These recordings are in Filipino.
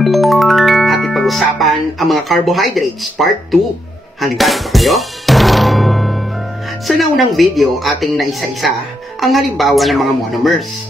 Ating pag-usapan ang mga carbohydrates, part 2. Handa na kayo? Sa naunang video, ating naisa-isa ang halimbawa ng mga monomers.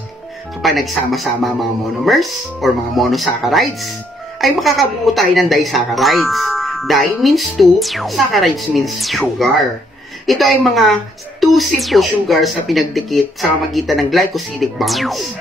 Kapag nagsama-sama mga monomers or mga monosaccharides, ay makakabuo tayo ng disaccharides. Di means 2, saccharides means sugar. Ito ay mga two simple sugars na pinagdikit sa magitan ng glycosidic bonds.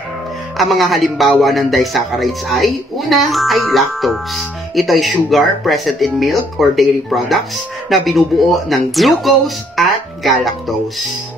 Ang mga halimbawa ng disaccharides ay, una ay lactose. Ito ay sugar present in milk or dairy products na binubuo ng glucose at galactose.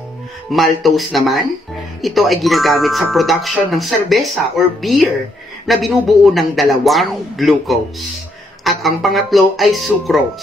Maltose naman, ito ay ginagamit sa production ng serbesa or beer na binubuo ng dalawang glucose. At ang pangatlo ay sucrose.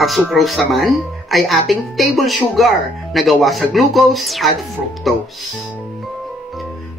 Ang sucrose naman ay ating table sugar na gawa sa glucose at fructose.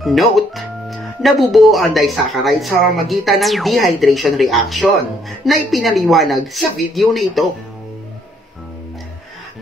Note, nabubuo ang disaccharide sa magitan ng dehydration reaction na ipinaliwanag sa video na ito.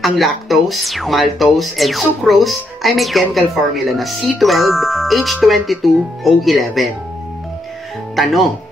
Ang lactose, maltose, and sucrose ay may chemical formula na C12H22O11. Tanong,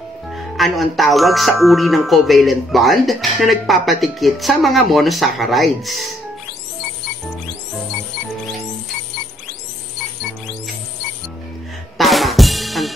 ano ang tawag sa uri ng covalent bond na nagpapatikit sa mga monosaccharides?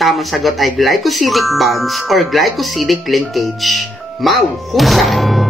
Tamang sagot ay glycosidic bonds or glycosidic linkage. Mau, husay!